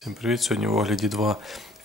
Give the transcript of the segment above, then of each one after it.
Всім привіт! Сьогодні в огляді два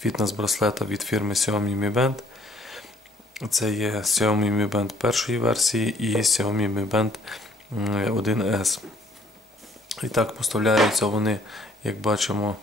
фітнес-браслета від фірми Xiaomi Mi Band. Це є Xiaomi Mi Band першої версії і Xiaomi Mi Band 1S. І так поставляються вони, як бачимо,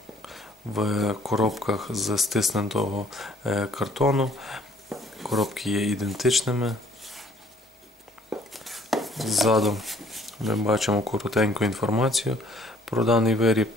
в коробках з стиснутого е, картону. Коробки є ідентичними. Ззаду ми бачимо коротеньку інформацію про даний виріб.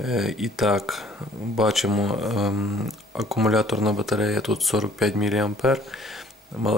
Е, і так, бачимо ем, акумуляторна батарея тут 45 мА.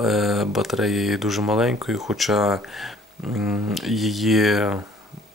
Е, батарея є дуже маленькою, хоча її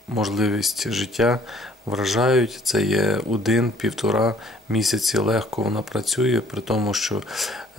можливість життя вражають. Це є один-півтора місяці легко вона працює, при тому, що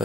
е,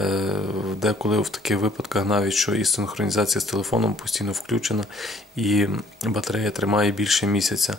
деколи в таких випадках навіть що і синхронізація з телефоном постійно включена, і батарея тримає більше місяця.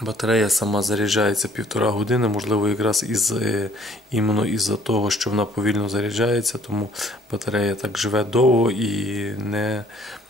Батарея сама заряджається півтора години, можливо, якраз із, е, іменно із-за того, що вона повільно заряджається, тому батарея так живе довго і не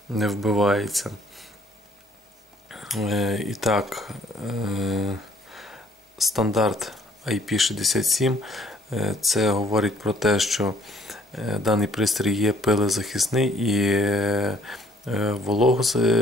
не вбивається. Е, і так, е, стандарт IP67 це говорить про те, що даний пристрій є пилезахисний і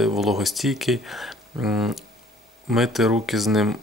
вологостійкий. Мити руки з ним,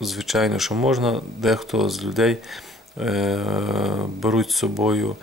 звичайно, що можна. Дехто з людей е, беруть з собою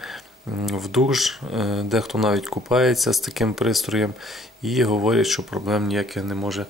в душ, е, дехто навіть купається з таким пристроєм і говорять, що проблем ніяких не може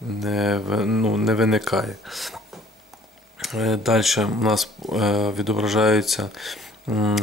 не, ну, не виникає. Е, Далі у нас відображаються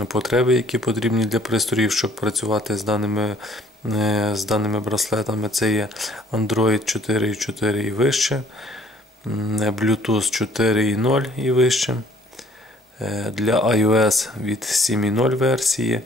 потреби, які потрібні для пристроїв, щоб працювати з даними Е, з даними браслетами. Це є Android 4.4 і вище, Bluetooth 4.0 і вище. Е, для iOS від 7.0 версії.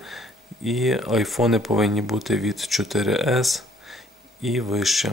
І iPhone повинні бути від 4S і вище.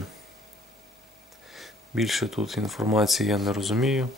Більше тут інформації я не розумію.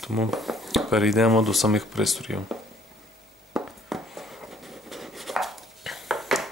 Тому перейдемо до самих пристроїв.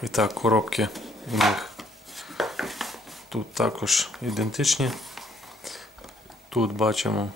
І так, коробки у них тут також ідентичні. Тут бачимо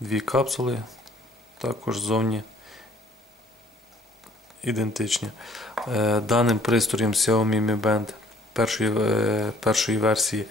дві капсули, також зовні ідентичні. Е, даним пристроєм Xiaomi Mi Band першої, е, першої версії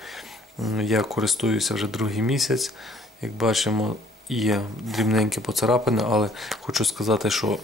я користуюся вже другий місяць. Як бачимо, є дрібненькі поцарапини, але хочу сказати, що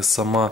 сама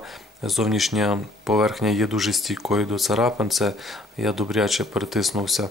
Зовнішня поверхня є дуже стійкою до царапин. Це я добряче притиснувся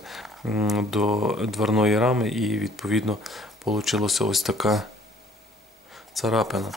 до дверної рами і відповідно вийшла ось така царапина.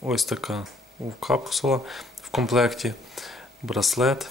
Ось така капсула комплекті, браслет.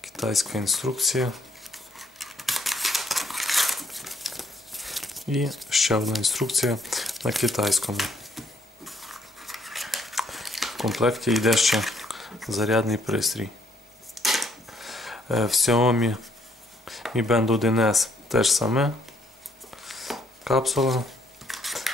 китайська інструкція. І ще одна інструкція на китайському. В комплекті йде ще зарядний пристрій. Е, в Xiaomi Mi Band 1S теж саме. Капсула,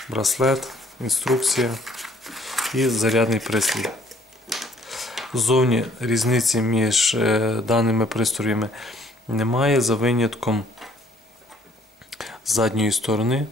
браслет, інструкція і зарядний пристрій. Зовні різниці між е, даними пристроями немає за винятком задньої сторони.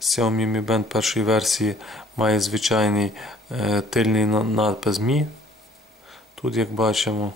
Xiaomi Mi Band першої версії має звичайний е, тильний надпис Mi. Тут, як бачимо,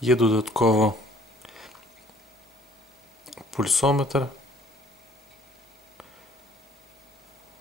є додатково пульсометр.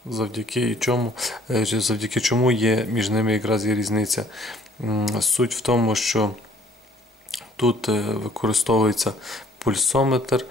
Завдяки чому е, завдяки чому є між ними якраз є різниця. Суть в тому, що тут е, використовується пульсометр,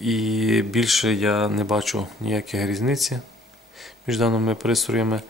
і більше я не бачу ніяких різниці між даними пристроями.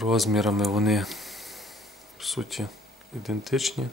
Розмірами вони в суті ідентичні.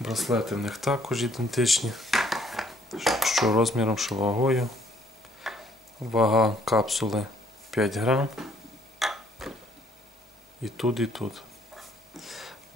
Браслети в них також ідентичні що розміром, що вагою. Вага капсули 5 грам. І тут, і тут.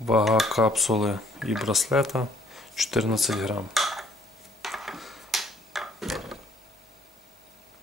Вага капсули і браслета 14 грам.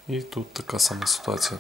І тут така сама ситуація.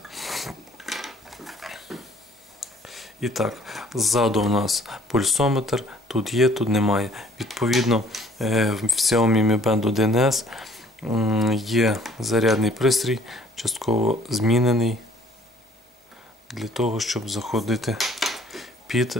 І так, ззаду у нас пульсометр, тут є, тут немає. Відповідно, в Xiaomi Mi Band 1S є зарядний пристрій, частково змінений для того, щоб заходити під,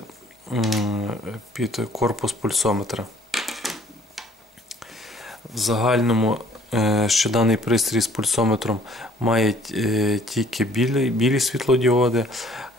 під корпус пульсометра. В загальному, е, що даний пристрій з пульсометром має е, тільки білі, білі світлодіоди,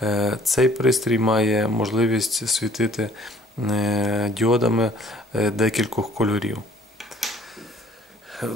е, цей пристрій має можливість світити е, діодами е, декількох кольорів. Е,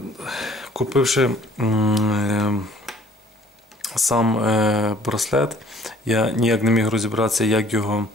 Купивши е, сам е, браслет, я ніяк не міг розібратися, як його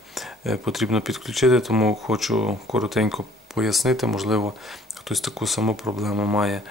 е, потрібно підключити, тому хочу коротенько пояснити, можливо, хтось таку саму проблему має.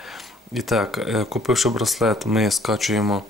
І так, е, купивши браслет, ми скачуємо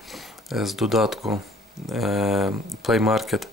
е, з додатку е, Play Market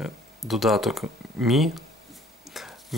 е, додаток Mi,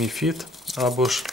Fit, або ж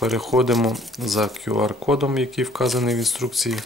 переходимо за QR-кодом, який вказаний в інструкції.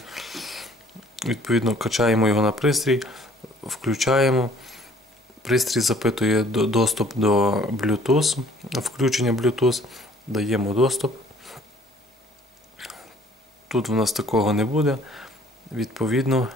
Відповідно, качаємо його на пристрій, включаємо. Пристрій запитує доступ до Bluetooth, включення Bluetooth, даємо доступ. Тут в нас такого не буде. Відповідно,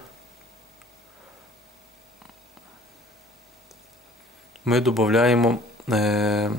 ми додаємо, е,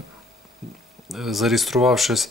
зареєструвавшись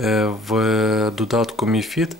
е, в додатку MiFit,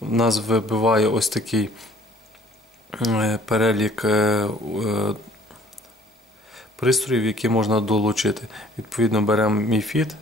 у нас вибиває ось такий е, перелік е, пристроїв, які можна долучити. Відповідно, беремо Mi Fit,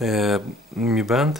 е, Mi Band.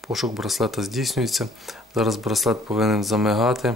Пошук браслета здійснюється. Зараз браслет повинен замигати,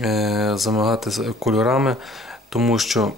е, замигати з кольорами, тому що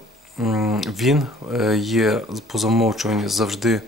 він е, є по замовчуванні завжди.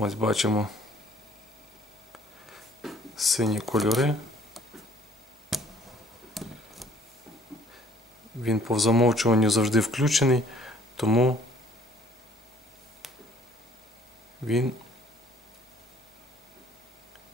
Ось бачимо сині кольори. Він по замовчуванню завжди включений, тому він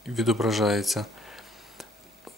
відображається.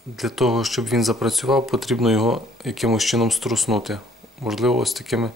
Для того, щоб він запрацював, потрібно його якимось чином струснути. Можливо, ось такими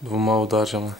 двома ударами.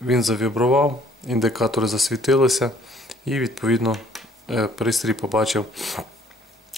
Він завібрував, індикатори засвітилися, і, відповідно, е, пристрій побачив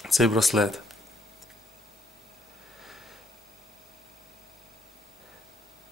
цей браслет.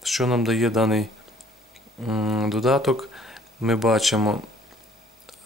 Що нам дає даний додаток? Ми бачимо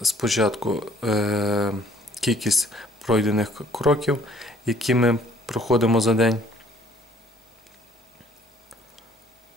спочатку е, кількість пройдених кроків, які ми проходимо за день,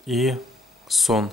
і сон,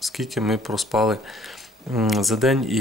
скільки ми проспали за день, і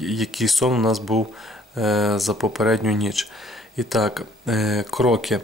який сон у нас був е, за попередню ніч. І так, е, кроки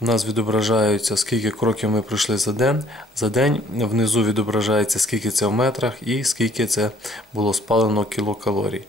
у нас відображаються, скільки кроків ми пройшли за день. За день внизу відображається, скільки це в метрах і скільки це було спалено кілокалорій.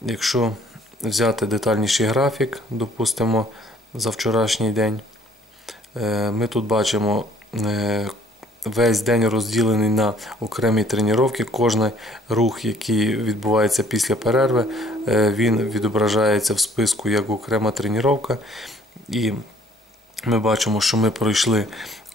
Якщо взяти детальніший графік, допустимо, за вчорашній день, е, ми тут бачимо е, весь день розділений на окремі тренування. Кожен рух, який відбувається після перерви, е, він відображається в списку як окрема тренування. Ми бачимо, що ми пройшли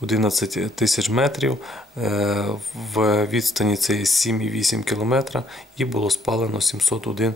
11 тисяч метрів, е, в відстані це 7,8 км і було спалено 701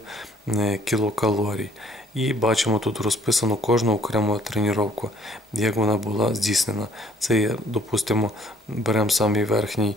е, кілокалорій. І бачимо тут розписано кожну окрему тренування, як вона була здійснена. Це є, допустимо, беремо самий верхній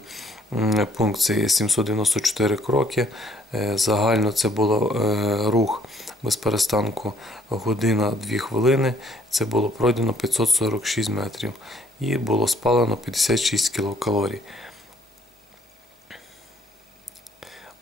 пункт, це 794 кроки. Е, Загально це було е, рух без перестанку година 2 хвилини. Це було пройдено 546 метрів і було спалено 56 кілокалорій.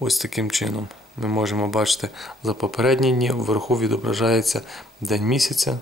Ось таким чином ми можемо бачити за попередні дні вверху відображається день місяця.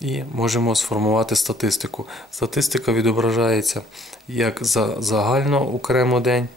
І можемо сформувати статистику. Статистика відображається як за загально окремо день,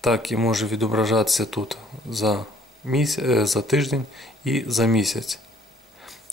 так і може відображатися тут за, місяць, за тиждень і за місяць.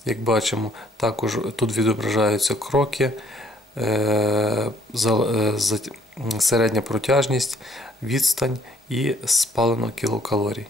Як бачимо, також тут відображаються кроки, е, е, середня протяжність, відстань і спалено кілокалорій.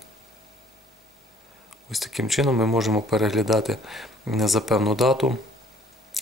Ось таким чином ми можемо переглядати за певну дату,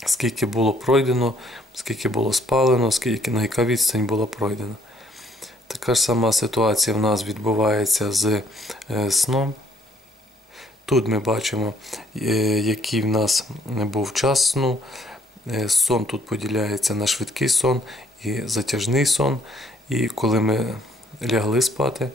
скільки було пройдено, скільки було спалено, скільки на яка відстань була пройдена. Така ж сама ситуація в нас відбувається з е, сном. Тут ми бачимо, е, який в нас був час сну. Е, Сон тут поділяється на швидкий сон і затяжний сон. І коли ми лягли спати,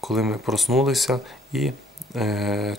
коли ми проснулися і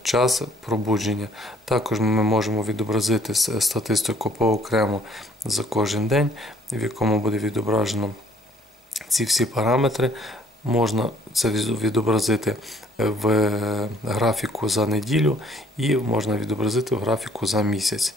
час пробудження. Також ми можемо відобразити статистику поокремо за кожен день, в якому буде відображено ці всі параметри. Можна це відобразити в е, графіку за неділю і можна відобразити в графіку за місяць.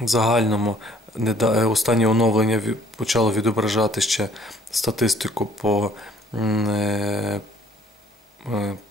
В загальному е, останнє оновлення почало відображати ще статистику по, е, е,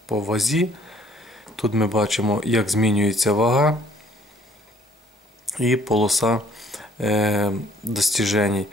по вазі. Тут ми бачимо, як змінюється вага і полоса е, достіжень.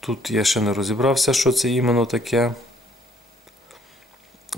Тут я ще не розібрався, що це іменно таке.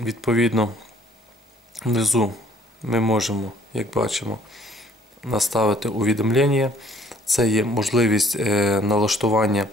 Відповідно, внизу ми можемо, як бачимо, наставити увідомлення. Це є можливість е, налаштування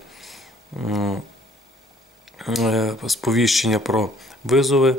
е, сповіщення про визови.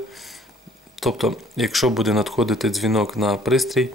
Тобто, якщо буде надходити дзвінок на пристрій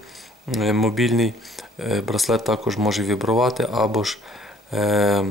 е, мобільний, е, браслет також може вібрувати або ж е,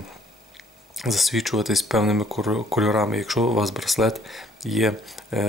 засвічуватись певними кольорами, якщо у вас браслет є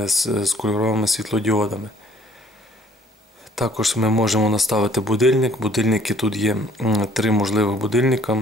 з, кольоровими світлодіодами. Також ми можемо наставити будильник. Будильники тут є три можливих будильника,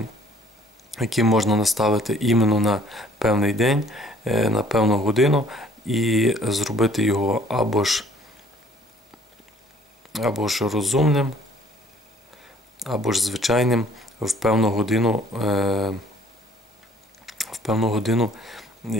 які можна наставити іменно на певний день, на певну годину і зробити його або ж, або ж розумним, або ж звичайним в певну годину. е, В певну годину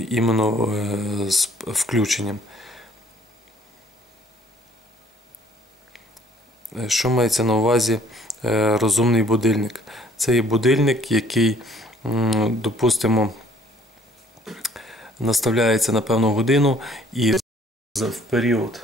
іменно е, з включенням. Е, Що мається на увазі розумний будильник? Це є будильник, який, допустимо, наставляється на певну годину і в період,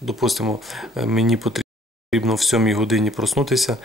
допустимо, е, мені потрібно в 7 годині проснутися.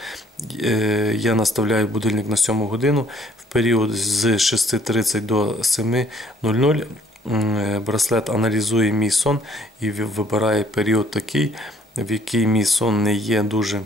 е, Я наставляю будильник на 7 годину. В період з 6.30 до 7.00 е, браслет аналізує мій сон і вибирає період такий, в який мій сон не є дуже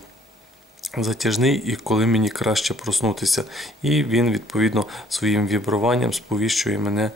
затяжний і коли мені краще проснутися. І він відповідно своїм вібруванням сповіщує мене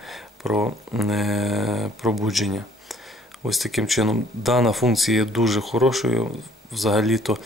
про е, пробудження. Ось таким чином, дана функція є дуже хорошою. Взагалі-то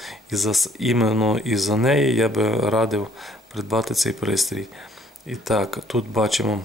іменно і за неї я би радив придбати цей пристрій. І так, тут бачимо,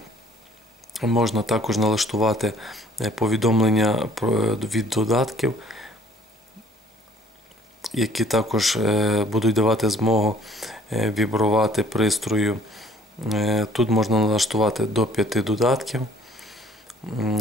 можна також налаштувати е, повідомлення від додатків які також е, будуть давати змогу е, вібрувати пристрою. Е, Тут можна налаштувати до 5 додатків,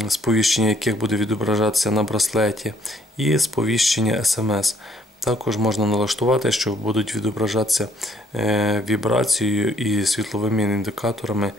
сповіщення яких буде відображатися на браслеті, і сповіщення SMS. Також можна налаштувати, що будуть відображатися е, вібрацією і світловими індикаторами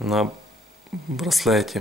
на браслеті.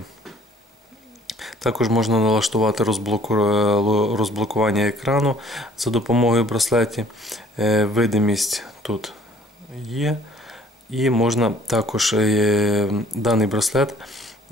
Також можна налаштувати розблокування екрану за допомогою браслеті. Е, Видимість тут є. І можна також е, даний браслет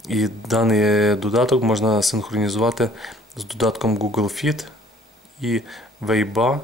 і даний додаток можна синхронізувати з додатком Google Fit і Weibo.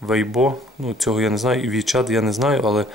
Weibo, ну цього я не знаю, і WeChat я не знаю, але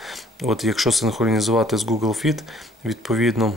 от якщо синхронізувати з Google Fit, відповідно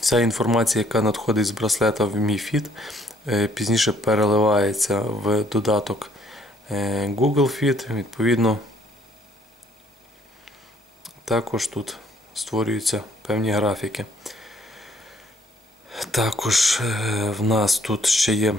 Вся інформація, яка надходить з браслета в Mi Fit, е, пізніше переливається в додаток е, Google Fit. Відповідно, також тут створюються певні графіки. Також е, в нас тут ще є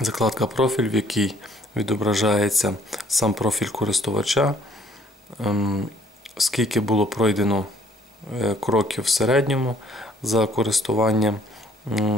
закладка профіль, в якій відображається сам профіль користувача, ем, скільки було пройдено е, кроків в середньому за користуванням,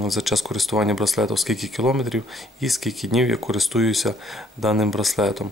за час користування браслетом, скільки кілометрів і скільки днів я користуюся даним браслетом.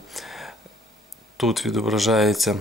Тут відображається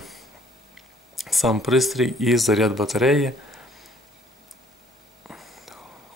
сам пристрій і заряд батареї.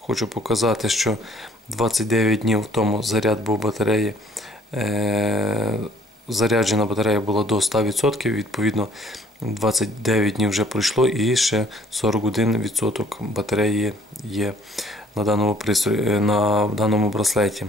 Хочу показати, що 29 днів тому заряд був батареї. Е, заряджена батарея була до 100%, відповідно 29 днів вже пройшло і ще 41% батареї є на даному, пристрої, е, на даному браслеті.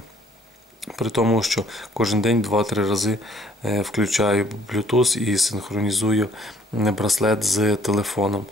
При тому, що кожен день 2-3 рази е, включаю Bluetooth і синхронізую браслет з телефоном.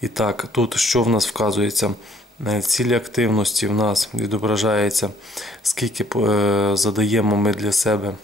І так, тут що в нас вказується? Е, Цілі активності в нас відображається, скільки е, задаємо ми для себе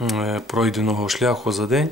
е, пройденого шляху за день.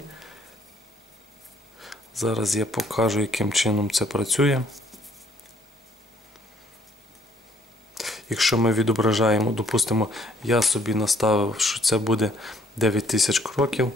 Зараз я покажу, яким чином це працює. Якщо ми відображаємо, допустимо, я собі наставив, що це буде 9000 кроків.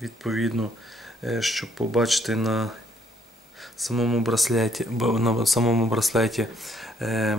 Відповідно, щоб побачити на самому браслеті, на самому браслеті е,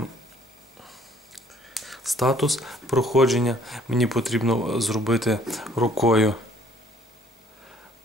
статус проходження, мені потрібно зробити рукою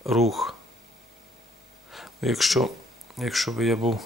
рух. Якщо, якщо би я був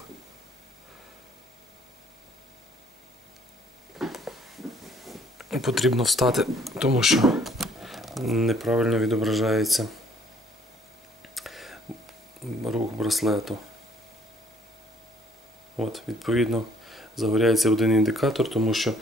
потрібно встати, тому що неправильно відображається рух браслету. От, відповідно, загоряється один індикатор, тому що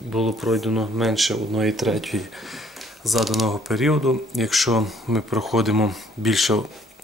було пройдено менше 1 третьої заданого періоду. Якщо ми проходимо більше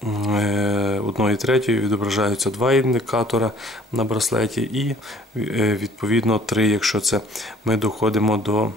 1 третьої, відображаються два індикатора на браслеті, і е, відповідно 3, якщо це ми доходимо до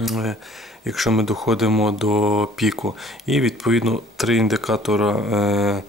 Е, якщо ми доходимо до піку. І відповідно три індикатора е,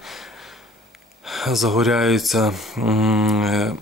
загоряються е,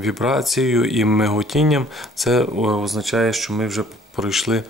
вібрацією і миготінням. Це означає, що ми вже пройшли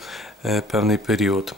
е, певний період,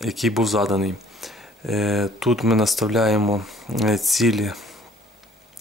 який був заданий. Е, Тут ми наставляємо е, цілі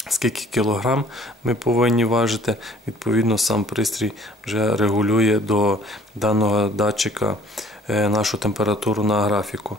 скільки кілограм ми повинні важити. Відповідно, сам пристрій вже регулює до даного датчика е, нашу температуру на графіку.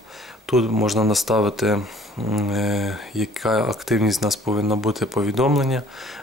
Тут можна наставити, е, яка активність у нас повинна бути повідомлення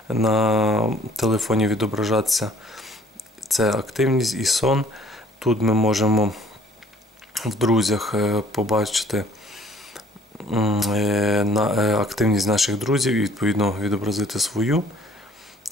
на телефоні відображатися. Це активність і сон. Тут ми можемо в друзях е, побачити активність наших друзів і відповідно відобразити свою.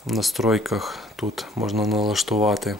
В настройках тут можна налаштувати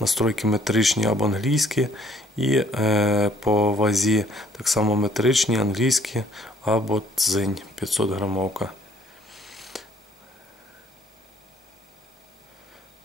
настройки метричні або англійські, і е, по вазі так само метричні, англійські або дзинь 500 грамовка.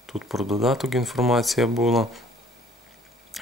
Тут про додаток інформація була.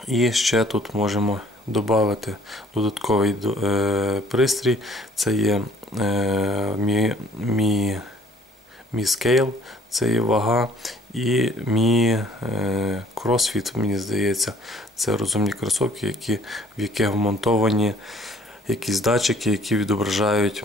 І ще тут можемо додати додатковий е, пристрій. Це є е, мі, мі, мі Scale, це є вага і мі е, CrossFit, мені здається, це розумні кросовки, які, в яких вмонтовані якісь датчики, які відображають,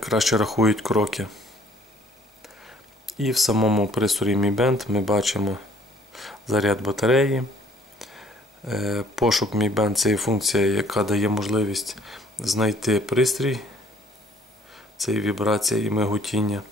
краще рахують кроки. І в самому пристрої Mi Band ми бачимо заряд батареї. Пошук Mi Band це є функція, яка дає можливість знайти пристрій. Це є вібрація і миготіння.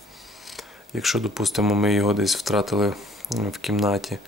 Якщо, допустимо, ми його десь втратили в кімнаті,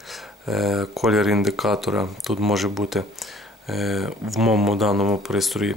колір індикатора тут може бути в моєму даному пристрої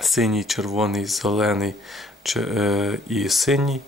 синій, червоний, зелений і синій,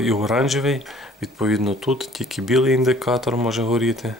і оранжевий. Відповідно, тут тільки білий індикатор може горіти.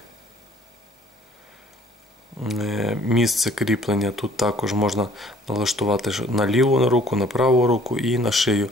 Місце кріплення тут також можна налаштувати на ліву руку, на праву руку і на шию.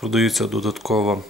Продаються додатково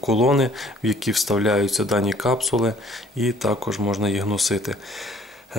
колони, в які вставляються дані капсули, і також можна їх носити.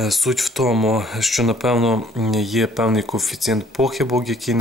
Суть в тому, що напевно є певний коефіцієнт похибок, який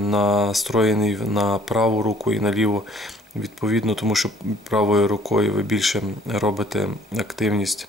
настроєний на праву руку і на ліву. Відповідно, тому що правою рукою ви більше робите активність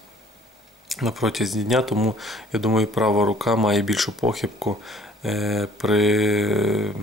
на протязі дня, тому я думаю, права рука має більшу похибку при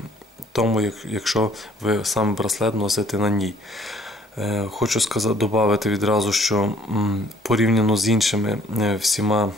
тому, якщо ви сам браслет носите на ній. Хочу сказати, додати відразу, що порівняно з іншими всіма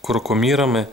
крокомірами.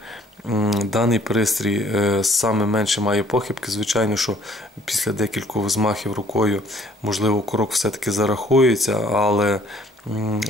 Даний пристрій е, саме менше має похибки. Звичайно, що після декількох взмахів рукою, можливо, крок все-таки зарахується, але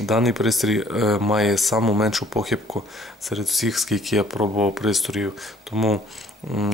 даний пристрій е, має саму меншу похибку серед всіх, скільки я пробував пристроїв. Тому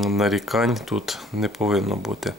нарікань тут не повинно бути.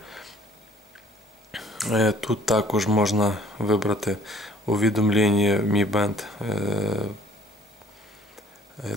Е, Тут також можна вибрати увідомлення Mi Band. Е,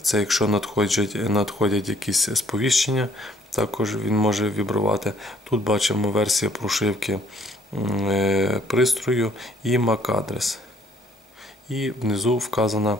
Це якщо надходять, надходять якісь сповіщення, також він може вібрувати. Тут бачимо версія прошивки пристрою і MAC-адрес. І внизу вказана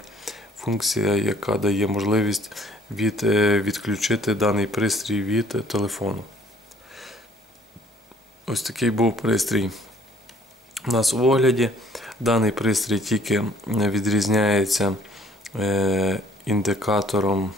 функція, яка дає можливість від, е, відключити даний пристрій від телефону. Ось такий був пристрій у нас в огляді. Даний пристрій тільки відрізняється е, індикатором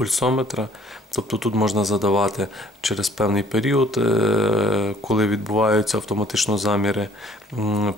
пульсометра. Тобто тут можна задавати через певний період, е, коли відбуваються автоматично заміри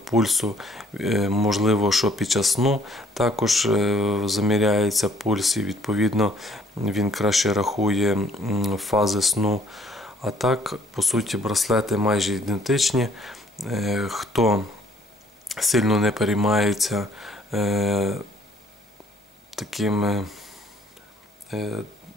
пульсу. Е, Можливо, що під час сну також е, заміряється пульс, і відповідно він краще рахує фази сну. А так, по суті, браслети майже ідентичні. Хто сильно не переймається такими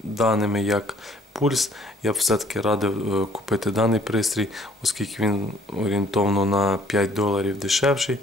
даними, як пульс, я б все-таки радив е, купити даний пристрій, оскільки він орієнтовно на 5 доларів дешевший.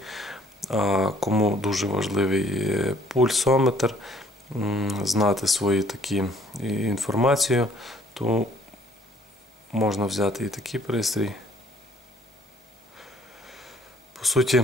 А кому дуже важливий е, пульсометр, знати свої такі інформацію, то можна взяти і такий пристрій. По суті,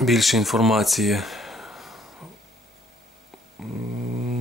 більше інформації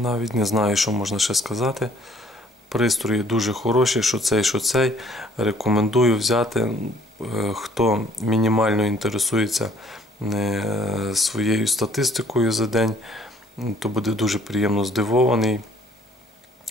навіть не знаю, що можна ще сказати. Пристрої дуже хороші, що цей, що цей. Рекомендую взяти. Е, Хто мінімально інтересується е, своєю статистикою за день, то буде дуже приємно здивований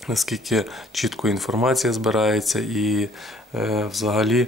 наскільки чітко інформація збирається, і е, взагалі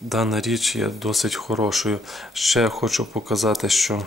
дана річ є досить хорошою. Ще хочу показати, що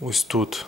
ось тут,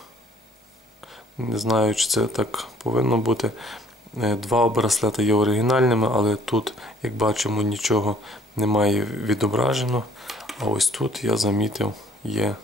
не знаю, чи це так повинно бути. е, Два браслети є оригінальними, але тут, як бачимо, нічого немає відображено. А ось тут я замітив, є,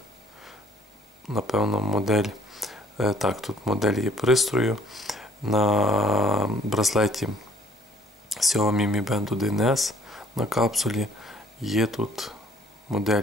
напевно, модель. Е, Так, тут модель є пристрою. На браслеті Xiaomi Mi Band 1S на капсулі є тут модель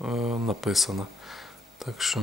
е, написана. Так що,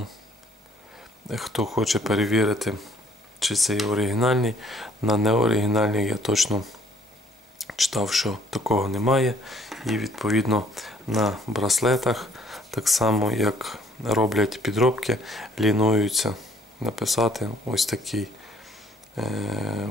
хто хоче перевірити, чи це є оригінальний, на неоригінальний я точно читав, що такого немає. І відповідно на браслетах, так само як роблять підробки, лінуються написати ось такий е,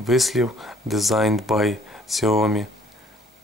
вислів Designed by Xiaomi.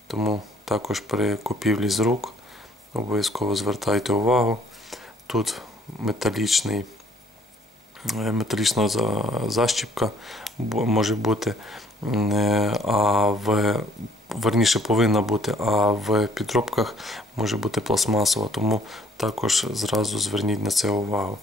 Тому також при купівлі з рук обов'язково звертайте увагу. Тут металічний, металічна за- защіпка може бути, е, а в верніше повинна бути, а в підробках може бути пластмасова, тому також зразу зверніть на це увагу.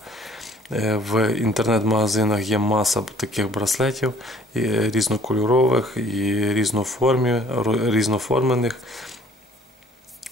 Е, В інтернет-магазинах є маса таких браслетів і різнокольорових і різноформі, різноформених.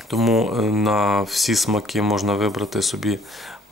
Тому е, на всі смаки можна вибрати собі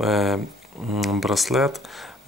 е, браслет, е,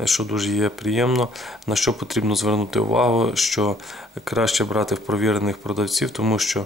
що дуже є приємно. На що потрібно звернути увагу, що краще брати в провірених продавців, тому що,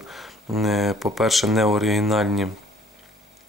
е, по-перше, неоригінальні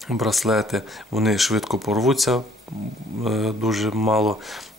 браслети вони швидко порвуться, е, дуже мало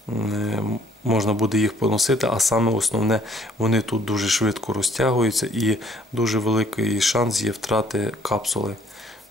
е, можна буде їх поносити, а саме основне, вони тут дуже швидко розтягуються і дуже великий шанс є втрати капсули.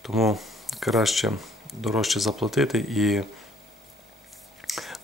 Тому краще дорожче заплатити і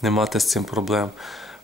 не мати з цим проблем.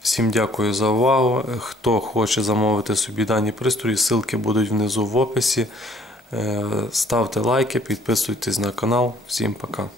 Всім дякую за увагу. Хто хоче замовити собі дані пристрої, ссылки будуть внизу в описі. Е, Ставте лайки, підписуйтесь на канал. Всім пока.